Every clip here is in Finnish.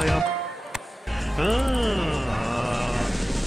suklaapalleja.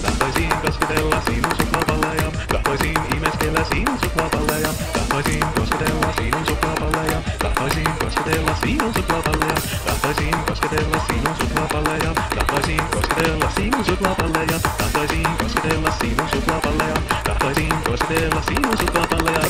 Tahtoisin kosketella sinun suklaapalleja. Tahtoisin imeskellä sinun suklaapalleja. Tahtoisin kosketella sinun suklaapalleja. Tahtoisin kosketella sinun suklaapalleja. Tahtoisin kosketella sinun suklaapalleja. Tahtoisin kosketella sinun suklaapalleja. Tahtoisin kosketella sinun suklaapalleja. Tahtoisin kosketella sinun suklaapalleja.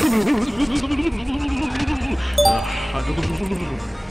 Suklaapalleja,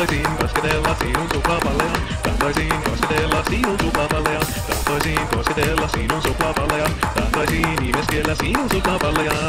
Tahtoisin kosketella sinun suklaapalleja. Tahtoisin kosketella sinun suklaapalleja. Tahtoisin kosketella sinun suklaapalleja. Tahtoisin imeskellä sinun la.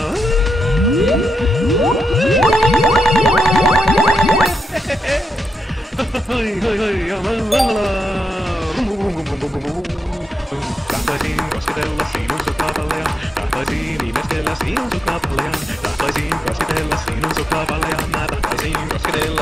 Tahtoisin kosketella sinun suklaapalleja. Tahtoisin imeskellä sinun suklaapalleja.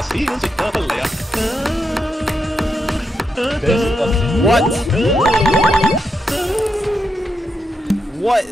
What? What?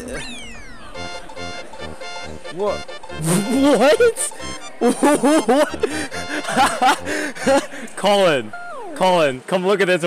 What? What? Colin, Colin, come look at this.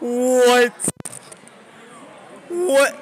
what? What?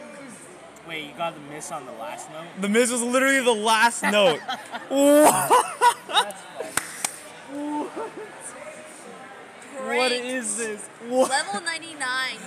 Wait, you got the miss on the last note? The miss was literally the last note. what? What Great. this? What? Level 99.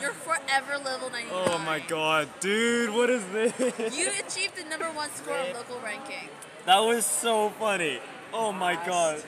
You're forever level 99. Oh my god, dude, what is this? You achieved the number one score of local ranking. That was so funny. Oh my god.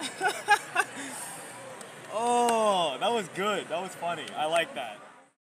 oh, that was good. That was funny. I like that.